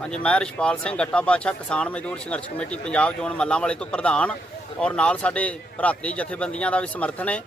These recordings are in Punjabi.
ਹਾਂਜੀ, ਮੈਂ ਰਿਸ਼ਪਾਲ ਸਿੰਘ ਗੱਟਾ ਬਾਦਸ਼ਾਹ ਕਿਸਾਨ ਮਜ਼ਦੂਰ ਸੰਘਰਸ਼ ਕਮੇਟੀ, ਪੰਜਾਬ ਜ਼ੋਨ ਮੱਲਾਂ ਵਾਲੇ ਤੋਂ ਪ੍ਰਧਾਨ ਔਰ ਨਾਲ ਸਾਡੇ ਭਰਾਤਰੀ ਜਥੇਬੰਦੀਆਂ ਦਾ ਵੀ ਸਮਰਥਨ ਹੈ।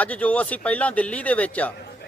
ਅੱਜ ਜੋ ਅਸੀਂ ਪਹਿਲਾਂ ਦਿੱਲੀ ਦੇ ਵਿੱਚ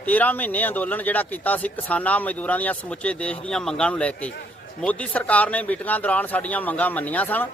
13 ਮਹੀਨੇ ਅੰਦੋਲਨ ਜਿਹੜਾ ਕੀਤਾ ਸੀ ਕਿਸਾਨਾਂ ਮਜ਼ਦੂਰਾਂ ਦੀਆਂ ਸਮੁੱਚੇ ਦੇਸ਼ ਦੀਆਂ ਮੰਗਾਂ ਨੂੰ ਲੈ ਕੇ, ਮੋਦੀ ਸਰਕਾਰ ਨੇ ਮੀਟਿੰਗਾਂ ਦੌਰਾਨ ਸਾਡੀਆਂ ਮੰਗਾਂ ਮੰਨੀਆਂ ਸਨ,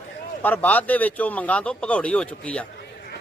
ਪਰ ਬਾਅਦ ਦੇ ਵਿੱਚ ਉਹ ਮੰਗਾਂ ਤੋਂ ਭਗੌੜੀ ਹੋ ਚੁੱਕੀ ਆ।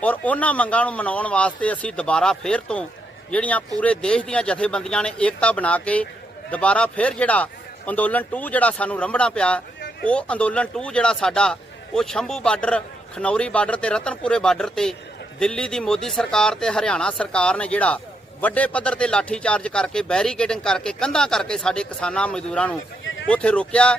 ਔਰ ਉਹਨਾਂ ਮੰਗਾਂ ਨੂੰ ਮਨਾਉਣ ਵਾਸਤੇ ਅਸੀਂ ਦੁਬਾਰਾ ਫੇਰ ਤੋਂ ਜਿਹੜੀਆਂ ਪੂਰੇ ਦੇਸ਼ ਦੀਆਂ ਜਥੇਬੰਦੀਆਂ ਨੇ ਏਕਤਾ ਬਣਾ ਕੇ ਦੁਬਾਰਾ ਫਿਰ ਜਿਹੜਾ ਅੰਦੋਲਨ 2 ਜਿਹੜਾ ਸਾਨੂੰ ਰੰਭਣਾ ਪਿਆ, ਉਹ ਅੰਦੋਲਨ 2 ਜਿਹੜਾ ਸਾਡਾ, ਉਹ ਸ਼ੰਭੂ ਬਾਰਡਰ, ਖਨੌਰੀ ਬਾਰਡਰ ਤੇ ਰਤਨਪੁਰੇ ਬਾਰਡਰ ਤੇ, ਦਿੱਲੀ ਦੀ ਮੋਦੀ ਸਰਕਾਰ ਤੇ ਹਰਿਆਣਾ ਸਰਕਾਰ ਨੇ ਜਿਹੜਾ ਵੱਡੇ ਪੱਧਰ ਤੇ ਲਾਠੀ ਚਾਰਜ ਕਰਕੇ, ਬੈਰੀਕੇਡਿੰਗ ਕਰਕੇ, ਕੰਧਾਂ ਕਰਕੇ ਸਾਡੇ ਕਿਸਾਨਾਂ ਮਜ਼ਦੂਰਾਂ ਨੂੰ ਉੱਥੇ ਰੋਕਿਆ।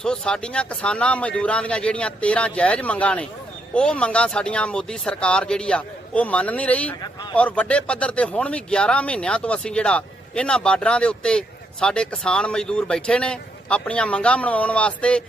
ਸੋ ਸਾਡੀਆਂ ਕਿਸਾਨਾਂ ਮਜ਼ਦੂਰਾਂ ਦੀਆਂ ਜਿਹੜੀਆਂ 13 ਜਾਇਜ਼ ਮੰਗਾਂ ਨੇ, ਉਹ ਮੰਗਾਂ ਸਾਡੀਆਂ ਮੋਦੀ ਸਰਕਾਰ ਜਿਹੜੀ ਆ ਉਹ ਮੰਨ ਨਹੀਂ ਰਹੀ ਔਰ ਵੱਡੇ ਪੱਧਰ ਤੇ ਹੁਣ ਵੀ 11 ਮਹੀਨਿਆਂ ਤੋਂ ਅਸੀਂ ਜਿਹੜਾ ਇਹਨਾਂ ਬਾਰਡਰਾਂ ਦੇ ਉੱਤੇ ਸਾਡੇ ਕਿਸਾਨ ਮਜ਼ਦੂਰ ਬੈਠੇ ਨੇ, ਆਪਣੀਆਂ ਮੰਗਾਂ ਮਨਵਾਉਣ ਵਾਸਤੇ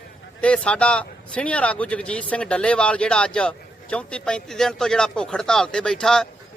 ਤੇ ਸਾਡਾ ਸੀਨੀਅਰ ਆਗੂ ਜਗਜੀਤ ਸਿੰਘ ਡੱਲੇਵਾਲ ਜਿਹੜਾ ਅੱਜ 34 35 ਦਿਨ ਤੋਂ ਜਿਹੜਾ ਭੁੱਖ ਹੜਤਾਲ ਤੇ ਬੈਠਾ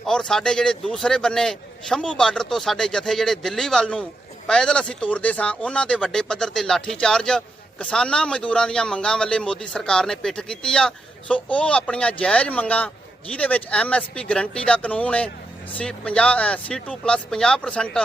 ਔਰ ਸਾਡੇ ਜਿਹੜੇ ਦੂਸਰੇ ਬੰਨੇ ਸ਼ੰਭੂ ਬਾਰਡਰ ਤੋਂ ਸਾਡੇ ਜਥੇ ਜਿਹੜੇ ਦਿੱਲੀ ਵੱਲ ਨੂੰ ਪੈਦਲ ਅਸੀਂ ਤੋਰਦੇ ਸਾਂ, ਉਹਨਾਂ ਤੇ ਵੱਡੇ ਪੱਧਰ ਤੇ ਲਾਠੀ ਚਾਰਜ ਕਿਸਾਨਾਂ ਮਜ਼ਦੂਰਾਂ ਦੀਆਂ ਮੰਗਾਂ ਵੱਲੇ ਮੋਦੀ ਸਰਕਾਰ ਨੇ ਪਿੱਠ ਕੀਤੀ ਆ। ਸੋ ਉਹ ਆਪਣੀਆਂ ਜਾਇਜ਼ ਮੰਗਾਂ ਜਿਹਦੇ ਵਿੱਚ ਐਮਐਸਪੀ ਗਰੰਟੀ ਦਾ ਕਾਨੂੰਨ ਹੈ, ਸੀ 50 C2 50%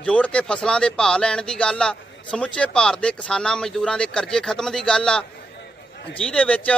ਜੋੜ ਕੇ ਫਸਲਾਂ ਦੇ ਭਾਅ ਲੈਣ ਦੀ ਗੱਲ ਆ, ਸਮੁੱਚੇ ਭਾਰਤ ਦੇ ਕਿਸਾਨਾਂ ਮਜ਼ਦੂਰਾਂ ਦੇ ਕਰਜ਼ੇ ਖਤਮ ਦੀ ਗੱਲ ਆ, ਜਿਹਦੇ ਵਿੱਚ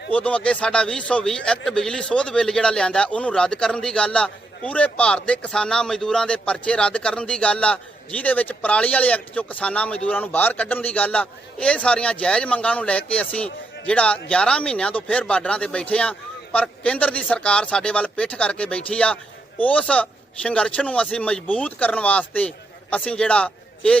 ਉਦੋਂ ਅੱਗੇ ਸਾਡਾ 2020 ਐਕਟ ਬਿਜਲੀ ਸੋਧ ਬਿੱਲ ਜਿਹੜਾ ਲਿਆਂਦਾ, ਉਹਨੂੰ ਰੱਦ ਕਰਨ ਦੀ ਗੱਲ ਆ, ਪੂਰੇ ਭਾਰਤ ਦੇ ਕਿਸਾਨਾਂ ਮਜ਼ਦੂਰਾਂ ਦੇ ਪਰਚੇ ਰੱਦ ਕਰਨ ਦੀ ਗੱਲ ਆ, ਜਿਹਦੇ ਵਿੱਚ ਪਰਾਲੀ ਵਾਲੇ ਐਕਟ ਚੋਂ ਕਿਸਾਨਾਂ ਮਜ਼ਦੂਰਾਂ ਨੂੰ ਬਾਹਰ ਕੱਢਣ ਦੀ ਗੱਲ ਆ, ਇਹ ਸਾਰੀਆਂ ਜਾਇਜ਼ ਮੰਗਾਂ ਨੂੰ ਲੈ ਕੇ ਅਸੀਂ ਜਿਹੜਾ 11 ਮਹੀਨਿਆਂ ਤੋਂ ਫਿਰ ਬਾਰਡਰਾਂ ਤੇ ਬੈਠੇ ਆ ਪਰ ਕੇਂਦਰ ਦੀ ਸਰਕਾਰ ਸਾਡੇ ਵੱਲ ਪਿੱਠ ਕਰਕੇ ਬੈਠੀ ਆ। ਉਸ ਸੰਘਰਸ਼ ਨੂੰ ਅਸੀਂ ਮਜ਼ਬੂਤ ਕਰਨ ਵਾਸਤੇ ਅਸੀਂ ਜਿਹੜਾ, ਇਹ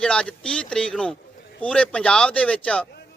ਜਿਹੜਾ ਅੱਜ 30 ਤਰੀਕ ਨੂੰ ਪੂਰੇ ਪੰਜਾਬ ਦੇ ਵਿੱਚ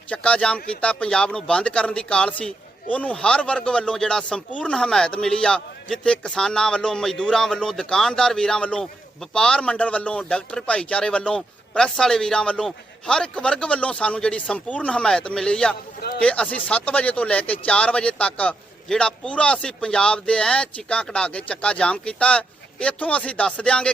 ਚੱਕਾ ਜਾਮ ਕੀਤਾ, ਪੰਜਾਬ ਨੂੰ ਬੰਦ ਕਰਨ ਦੀ ਕਾਲ ਸੀ। ਉਹਨੂੰ ਹਰ ਵਰਗ ਵੱਲੋਂ ਜਿਹੜਾ ਸੰਪੂਰਨ ਹਮਾਇਤ ਮਿਲੀ ਆ, ਜਿੱਥੇ ਕਿਸਾਨਾਂ ਵੱਲੋਂ, ਮਜ਼ਦੂਰਾਂ ਵੱਲੋਂ, ਦੁਕਾਨਦਾਰ ਵੀਰਾਂ ਵੱਲੋਂ, ਵਪਾਰ ਮੰਡਲ ਵੱਲੋਂ, ਡਾਕਟਰ ਭਾਈਚਾਰੇ ਵੱਲੋਂ, ਪ੍ਰੈਸ ਵਾਲੇ ਵੀਰਾਂ ਵੱਲੋਂ, ਹਰ ਇੱਕ ਵਰਗ ਵੱਲੋਂ ਸਾਨੂੰ ਜਿਹੜੀ ਸੰਪੂਰਨ ਹਮਾਇਤ ਮਿਲੀ ਆ ਕਿ ਅਸੀਂ 7 ਵਜੇ ਤੋਂ ਲੈ ਕੇ 4 ਵਜੇ ਤੱਕ ਜਿਹੜਾ ਪੂਰਾ ਅਸੀਂ ਪੰਜਾਬ ਦੇ ਐ ਚੀਕਾਂ ਕਢਾ ਕੇ ਚੱਕਾ ਜਾਮ ਕੀਤਾ ਇੱਥੋਂ ਅਸੀਂ ਦੱਸ ਦਿਆਂਗੇ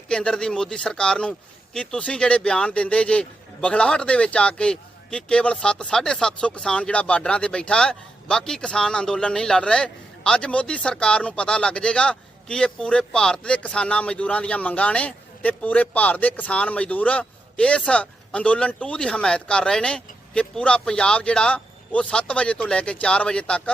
ਕੇਂਦਰ ਦੀ ਮੋਦੀ ਸਰਕਾਰ ਨੂੰ ਕਿ ਤੁਸੀਂ ਜਿਹੜੇ ਬਿਆਨ ਦਿੰਦੇ ਜੇ ਬਗਲਾਹਟ ਦੇ ਵਿੱਚ ਆ ਕੇ ਕਿ ਕੇਵਲ 7 750 ਕਿਸਾਨ ਜਿਹੜਾ ਬਾਰਡਰਾਂ ਤੇ ਬੈਠਾ ਹੈ, ਬਾਕੀ ਕਿਸਾਨ ਅੰਦੋਲਨ ਨਹੀਂ ਲੜ ਰਹੇ। ਅੱਜ ਮੋਦੀ ਸਰਕਾਰ ਨੂੰ ਪਤਾ ਲੱਗ ਜਾਏਗਾ ਕਿ ਇਹ ਪੂਰੇ ਭਾਰਤ ਦੇ ਕਿਸਾਨਾਂ ਮਜ਼ਦੂਰਾਂ ਦੀਆਂ ਮੰਗਾਂ ਨੇ ਤੇ ਪੂਰੇ ਭਾਰਤ ਦੇ ਕਿਸਾਨ ਮਜ਼ਦੂਰ ਇਸ ਅੰਦੋਲਨ 2 ਦੀ ਹਮਾਇਤ ਕਰ ਰਹੇ ਨੇ ਕਿ ਪੂਰਾ ਪੰਜਾਬ ਜਿਹੜਾ ਉਹ 7 ਵਜੇ ਤੋਂ ਲੈ ਕੇ 4 ਵਜੇ ਤੱਕ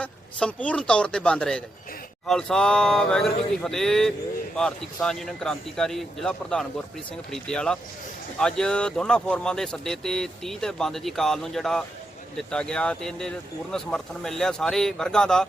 ਸੰਪੂਰਨ ਤੌਰ ਤੇ ਬੰਦ ਰਹੇਗਾ ਖਾਲਸਾ ਵਾਹਿਗੁਰੂ ਜੀ ਕੀ ਫਤਿਹ। ਭਾਰਤੀ ਕਿਸਾਨ ਯੂਨੀਅਨ ਕ੍ਰਾਂਤੀਕਾਰੀ ਜ਼ਿਲ੍ਹਾ ਪ੍ਰਧਾਨ ਗੁਰਪ੍ਰੀਤ ਸਿੰਘ ਫਰੀਦੇ ਵਾਲਾ ਅੱਜ ਦੋਨਾਂ ਫੋਰਮਾਂ ਦੇ ਸੱਦੇ ਤੇ 30 ਤੇ ਬੰਦ ਦੀ ਕਾਲ ਨੂੰ ਜਿਹੜਾ ਦਿੱਤਾ ਗਿਆ ਤੇ ਇਹਦੇ ਪੂਰਨ ਸਮਰਥਨ ਮਿਲ ਰਿਹਾ ਸਾਰੇ ਵਰਗਾਂ ਦਾ।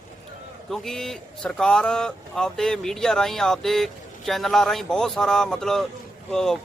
ਕਿਉਂਕਿ ਸਰਕਾਰ ਆਪਦੇ ਮੀਡੀਆ ਰਾਹੀਂ, ਆਪਦੇ ਚੈਨਲਾਂ ਰਾਹੀਂ ਬਹੁਤ ਸਾਰਾ ਮਤਲਬ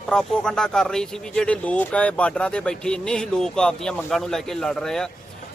ਪ੍ਰਾਪੋਗੰਡਾ ਕਰ ਰਹੀ ਸੀ ਵੀ ਜਿਹੜੇ ਲੋਕ ਹੈ ਬਾਰਡਰਾਂ ਤੇ ਬੈਠੇ, ਇੰਨੇ ਹੀ ਲੋਕ ਆਪਦੀਆਂ ਮੰਗਾਂ ਨੂੰ ਲੈ ਕੇ ਲੜ ਰਹੇ ਆ।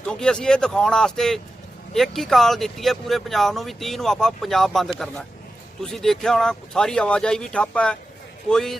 ਕਿਉਂਕਿ ਅਸੀਂ ਇਹ ਦਿਖਾਉਣ ਵਾਸਤੇ ਇੱਕ ਹੀ ਕਾਲ ਦਿੱਤੀ ਹੈ ਪੂਰੇ ਪੰਜਾਬ ਨੂੰ ਵੀ 30 ਨੂੰ ਆਪਾਂ ਪੰਜਾਬ ਬੰਦ ਕਰਨਾ ਤੁਸੀਂ ਦੇਖਿਆ ਹੋਣਾ, ਸਾਰੀ ਆਵਾਜਾਈ ਵੀ ਠੱਪ ਹੈ। ਕੋਈ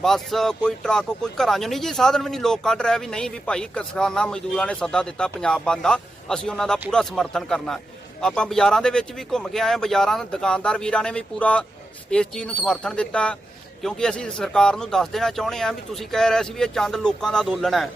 ਬੱਸ, ਕੋਈ ਟਰੱਕ, ਕੋਈ ਘਰਾਂ 'ਚੋਂ ਨਿੱਜੀ ਸਾਧਨ ਵੀ ਨਹੀਂ, ਲੋਕ ਕੱਢ ਰਿਹਾ ਵੀ ਨਹੀਂ ਵੀ ਭਾਈ ਕਿਸਾਨਾਂ, ਮਜ਼ਦੂਰਾਂ ਨੇ ਸੱਦਾ ਦਿੱਤਾ ਪੰਜਾਬ ਬੰਦ ਦਾ, ਅਸੀਂ ਉਹਨਾਂ ਦਾ ਪੂਰਾ ਸਮਰਥਨ ਕਰਨਾ ਆਪਾਂ ਬਾਜ਼ਾਰਾਂ ਦੇ ਵਿੱਚ ਵੀ ਘੁੰਮ ਕੇ ਆਏ ਹਾਂ, ਬਾਜ਼ਾਰਾਂ ਦੇ ਦੁਕਾਨਦਾਰ ਵੀਰਾਂ ਨੇ ਵੀ ਪੂਰਾ ਇਸ ਚੀਜ਼ ਨੂੰ ਸਮਰਥਨ ਦਿੱਤਾ ਕਿਉਂਕਿ ਅਸੀਂ ਸਰਕਾਰ ਨੂੰ ਦੱਸ ਦੇਣਾ ਚਾਹੁੰਦੇ ਹਾਂ ਵੀ ਤੁਸੀਂ ਕਹਿ ਰਹੇ ਸੀ ਵੀ ਇਹ ਚੰਦ ਲੋਕਾਂ ਦਾ ਅੰਦੋਲਨ ਹੈ।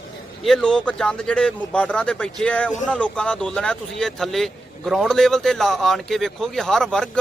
ਇਹ ਲੋਕ ਚੰਦ ਜਿਹੜੇ ਮ- ਬਾਰਡਰਾਂ ਤੇ ਬੈਠੇ ਆ, ਉਹਨਾਂ ਲੋਕਾਂ ਦਾ ਅੰਦੋਲਨ ਹੈ। ਤੁਸੀਂ ਇਹ ਥੱਲੇ ਗਰਾਊਂਡ ਲੈਵਲ ਤੇ ਲਾ- ਆਣ ਕੇ ਵੇਖੋ ਕਿ ਹਰ ਵਰਗ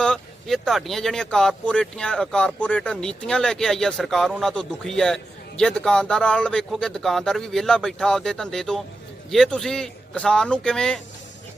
ਇਹ ਤੁਹਾਡੀਆਂ ਜਿਹੜੀਆਂ ਕਾਰਪੋਰੇਟੀਆਂ ਕਾਰਪੋਰੇਟ ਨੀਤੀਆਂ ਲੈ ਕੇ ਆਈ ਆ। ਸਰਕਾਰ ਉਹਨਾਂ ਤੋਂ ਦੁਖੀ ਹੈ। ਜੇ ਦੁਕਾਨਦਾਰ ਵਾਲ ਵੇਖੋਗੇ ਦੁਕਾਨਦਾਰ ਵੀ ਵਿਹਲਾ ਬੈਠਾ ਆਪਦੇ ਧੰਦੇ ਤੋਂ, ਜੇ ਤੁਸੀਂ ਕਿਸਾਨ ਨੂੰ ਕਿਵੇਂ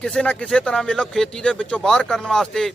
ਕਿਸੇ ਨਾ ਕਿਸੇ ਤਰ੍ਹਾਂ ਵੇਲੋ ਖੇਤੀ ਦੇ ਵਿੱਚੋਂ ਬਾਹਰ ਕਰਨ ਵਾਸਤੇ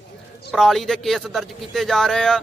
ਪਰਾਲੀ ਦੇ ਕੇਸ ਦਰਜ ਕੀਤੇ ਜਾ ਰਹੇ ਆ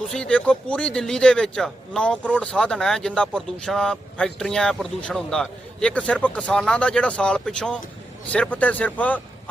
ਤੁਸੀਂ ਦੇਖੋ ਪੂਰੀ ਦਿੱਲੀ ਦੇ ਵਿੱਚ 9 ਕਰੋੜ ਸਾਧਨ ਹੈ ਜਿੰਦਾ ਪ੍ਰਦੂਸ਼ਣ ਫੈਕਟਰੀਆਂ ਹੈ ਪ੍ਰਦੂਸ਼ਣ ਹੁੰਦਾ। ਇੱਕ ਸਿਰਫ ਕਿਸਾਨਾਂ ਦਾ ਜਿਹੜਾ ਸਾਲ ਪਿੱਛੋਂ ਸਿਰਫ ਤੇ ਸਿਰਫ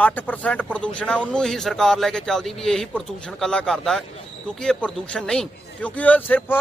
8% ਪ੍ਰਦੂਸ਼ਣ ਹੈ, ਉਹਨੂੰ ਹੀ ਸਰਕਾਰ ਲੈ ਕੇ ਚੱਲਦੀ ਵੀ ਇਹੀ ਪ੍ਰਦੂਸ਼ਣ ਕੱਲਾ ਕਰਦਾ ਕਿਉਂਕਿ ਇਹ ਪ੍ਰਦੂਸ਼ਣ ਨਹੀਂ, ਕਿਉਂਕਿ ਉਹ ਸਿਰਫ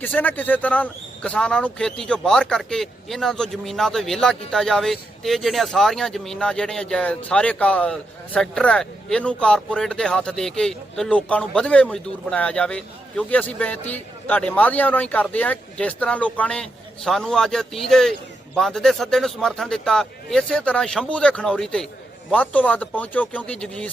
ਕਿਸੇ ਨਾ ਕਿਸੇ ਤਰ੍ਹਾਂ ਕਿਸਾਨਾਂ ਨੂੰ ਖੇਤੀ ਚੋਂ ਬਾਹਰ ਕਰਕੇ ਇਹਨਾਂ ਤੋਂ ਜ਼ਮੀਨਾਂ ਤੋਂ ਵਿਹਲਾ ਕੀਤਾ ਜਾਵੇ ਤੇ ਇਹ ਜਿਹੜੀਆਂ ਸਾਰੀਆਂ ਜ਼ਮੀਨਾਂ, ਜਿਹੜੀਆਂ ਸਾਰੇ ਕਾ- ਸੈਕਟਰ ਹੈ, ਇਹਨੂੰ ਕਾਰਪੋਰੇਟ ਦੇ ਹੱਥ ਦੇ ਕੇ ਤੇ ਲੋਕਾਂ ਨੂੰ ਵਧਵੇ ਮਜ਼ਦੂਰ ਬਣਾਇਆ ਜਾਵੇ। ਕਿਉਂਕਿ ਅਸੀਂ ਬੇਨਤੀ ਤੁਹਾਡੇ ਮਾਧਿਅਮ ਰਾਹੀਂ ਕਰਦੇ ਹਾਂ, ਜਿਸ ਤਰ੍ਹਾਂ ਲੋਕਾਂ ਨੇ ਸਾਨੂੰ ਅੱਜ 30 ਦੇ ਬੰਦ ਦੇ ਸੱਦੇ ਨੂੰ ਸਮਰਥਨ ਦਿੱਤਾ, ਇਸੇ ਤਰ੍ਹਾਂ ਸ਼ੰਭੂ ਦੇ ਖਨੌਰੀ ਤੇ ਵੱਧ ਤੋਂ ਵੱਧ ਪਹੁੰਚੋ, ਕਿਉਂਕਿ ਜਗਜੀਤ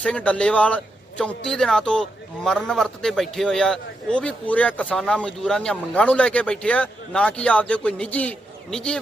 ਸਿੰਘ ਡੱਲੇਵਾਲ 34 ਦਿਨਾਂ ਤੋਂ ਮਰਨ ਵਰਤ ਤੇ ਬੈਠੇ ਹੋਏ ਆ। ਉਹ ਵੀ ਪੂਰੇ ਕਿਸਾਨਾਂ ਮਜ਼ਦੂਰਾਂ ਦੀਆਂ ਮੰਗਾਂ ਨੂੰ ਲੈ ਕੇ ਬੈਠੇ ਆ, ਨਾ ਕਿ ਆਪਦੇ ਕੋਈ ਨਿੱਜੀ ਨਿੱਜੀ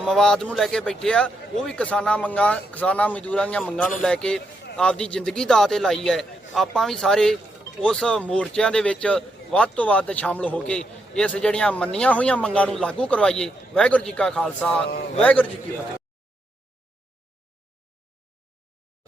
ਮਵਾਦ ਨੂੰ ਲੈ ਕੇ ਬੈਠੇ ਆ। ਉਹ ਵੀ ਕਿਸਾਨਾਂ ਮੰਗਾਂ, ਕਿਸਾਨਾਂ ਮਜ਼ਦੂਰਾਂ ਦੀਆਂ ਮੰਗਾਂ ਨੂੰ ਲੈ ਕੇ ਆਪਦੀ ਜ਼ਿੰਦਗੀ ਦਾ ਤੇ ਲਾਈ ਹੈ। ਆਪਾਂ ਵੀ ਸਾਰੇ ਉਸ ਮੋਰਚਿਆਂ ਦੇ ਵਿੱਚ ਵੱਧ ਤੋਂ ਵੱਧ ਸ਼ਾਮਲ ਹੋ ਕੇ ਇਸ ਜਿਹੜੀਆਂ ਮੰਨੀਆਂ ਹੋਈਆਂ ਮੰਗਾਂ ਨੂੰ ਲਾਗੂ ਕਰਵਾਈਏ। ਵਾਹਿਗੁਰੂ ਜੀ ਕਾ ਖਾਲਸਾ, ਵਾਹਿਗੁਰੂ ਜੀ ਕੀ ਫਤਿਹ।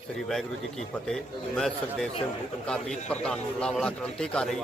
ਸ੍ਰੀ ਵਾਹਿਗੁਰੂ ਜੀ ਕੀ ਫਤਿਹ। ਮੈਂ ਸੁਖਦੇਵ ਸਿੰਘ ਅਕਾਲੀ ਪ੍ਰਧਾਨ ਮੁੱਲਾਵਾਲਾ ਕ੍ਰਾਂਤੀਕਾਰੀ।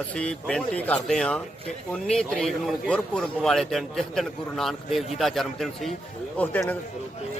ਅਸੀਂ ਬੇਨਤੀ ਕਰਦੇ ਹਾਂ ਕਿ 19 ਤਰੀਕ ਨੂੰ ਗੁਰਪੁਰਬ ਵਾਲੇ ਦਿਨ, ਜਿਸ ਦਿਨ ਗੁਰੂ ਨਾਨਕ ਦੇਵ ਜੀ ਦਾ ਜਨਮ ਦਿਨ ਸੀ, ਉਸ ਦਿਨ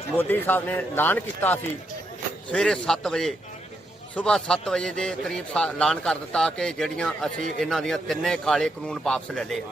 ਮੋਦੀ ਸਾਹਿਬ ਨੇ ਐਲਾਨ ਕੀਤਾ ਸੀ, ਸਵੇਰੇ 7 ਵਜੇ ਸਵੇਰ 7 ਵਜੇ ਦੇ ਕਰੀਬ ਸਾ- ਐਲਾਨ ਕਰ ਦਿੱਤਾ ਕਿ ਜਿਹੜੀਆਂ ਅਸੀਂ ਇਹਨਾਂ ਦੀਆਂ ਤਿੰਨੇ ਕਾਲੇ ਕਾਨੂੰਨ ਵਾਪਸ ਲੈ ਲਏ।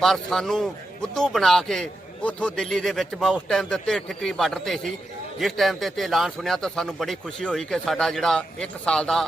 ਪਰ ਸਾਨੂੰ ਬੁੱਧੂ ਬਣਾ ਕੇ ਉੱਥੋਂ ਦਿੱਲੀ ਦੇ ਵਿੱਚ, ਮੈਂ ਉਸ ਟਾਈਮ ਦੇ ਉੱਤੇ ਠਿਕਰੀ ਬਾਰਡਰ ਤੇ ਸੀ ਜਿਸ ਟਾਈਮ ਤੇ ਤੇ ਐਲਾਨ ਸੁਣਿਆ ਤਾਂ ਸਾਨੂੰ ਬੜੀ ਖੁਸ਼ੀ ਹੋਈ ਕਿ ਸਾਡਾ ਜਿਹੜਾ 1 ਸਾਲ ਦਾ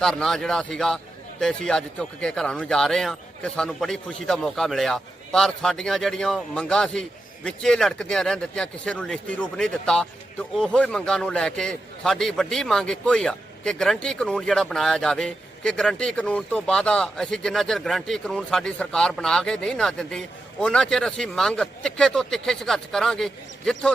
ਧਰਨਾ ਜਿਹੜਾ ਸੀਗਾ ਤੇ ਅਸੀਂ ਅੱਜ ਚੁੱਕ ਕੇ ਘਰਾਂ ਨੂੰ ਜਾ ਰਹੇ ਹਾਂ ਕਿ ਸਾਨੂੰ ਬੜੀ ਖੁਸ਼ੀ ਦਾ ਮੌਕਾ ਮਿਲਿਆ। ਪਰ ਸਾਡੀਆਂ ਜਿਹੜੀਆਂ ਮੰਗਾਂ ਸੀ, ਵਿੱਚੇ ਲੜਕਦੀਆਂ ਰਹਿਣ ਦਿੱਤੀਆਂ, ਕਿਸੇ ਨੂੰ ਲਿਖਤੀ ਰੂਪ ਨਹੀਂ ਦਿੱਤਾ ਤੇ ਉਹੋ ਹੀ ਮੰਗਾਂ ਨੂੰ ਲੈ ਕੇ ਸਾਡੀ ਵੱਡੀ ਮੰਗ ਇੱਕੋ ਹੀ ਆ ਕਿ ਗਰੰਟੀ ਕਾਨੂੰਨ ਜਿਹੜਾ ਬਣਾਇਆ ਜਾਵੇ ਕਿ ਗਰੰਟੀ ਕਾਨੂੰਨ ਤੋਂ ਬਾਅਦ ਅਸੀਂ ਜਿੰਨਾ ਚਿਰ ਗਰੰਟੀ ਕਾਨੂੰਨ ਸਾਡੀ ਸਰਕਾਰ ਬਣਾ ਕੇ ਨਹੀਂ ਨਾ ਦਿੰਦੀ, ਉਹਨਾਂ ਚਿਰ ਅਸੀਂ ਮੰਗ ਤਿੱਖੇ ਤੋਂ ਤਿੱਖੇ ਸੰਘਰਸ਼ ਕਰਾਂਗੇ, ਜਿੱਥੋਂ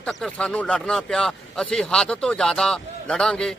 ਤੱਕ ਸਾਨੂੰ ਲੜਨਾ ਪਿਆ, ਅਸੀਂ ਹੱਦ ਤੋਂ ਜ਼ਿਆਦਾ ਲੜਾਂਗੇ।